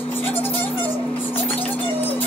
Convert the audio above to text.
ハハハハ!